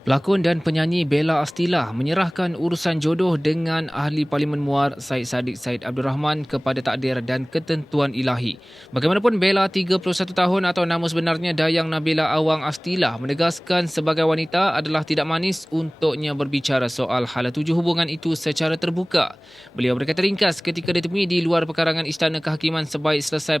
Pelakon dan penyanyi Bella Astilah menyerahkan urusan jodoh dengan ahli Parlimen Muar Syed Saddiq Said Abdul Rahman kepada takdir dan ketentuan ilahi. Bagaimanapun Bella 31 tahun atau nama sebenarnya Dayang Nabila Awang Astilah menegaskan sebagai wanita adalah tidak manis untuknya berbicara soal hala tuju hubungan itu secara terbuka. Beliau berkata ringkas ketika ditemui di luar pekarangan Istana Kehakiman sebaik selesai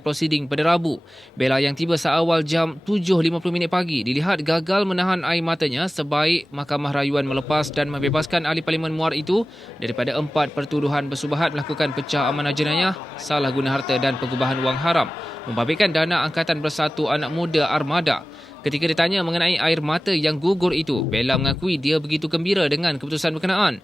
prosiding pada Rabu. Bella yang tiba seawal jam 7.50 minit pagi dilihat gagal menahan air matanya sebaik Mahkamah Rayuan melepas dan membebaskan ahli Parlimen Muar itu daripada empat pertuduhan bersubahat melakukan pecah amanah jenayah, salah guna harta dan pengubahan wang haram, membabitkan dana Angkatan Bersatu Anak Muda Armada. Ketika ditanya mengenai air mata yang gugur itu, Bella mengakui dia begitu gembira dengan keputusan berkenaan.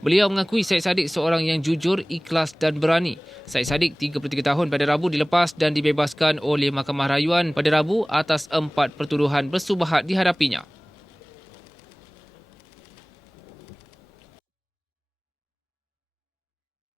Beliau mengakui Syed Saddiq seorang yang jujur, ikhlas dan berani. Syed Saddiq 33 tahun pada Rabu dilepas dan dibebaskan oleh Mahkamah Rayuan pada Rabu atas empat pertuduhan bersubahat dihadapinya.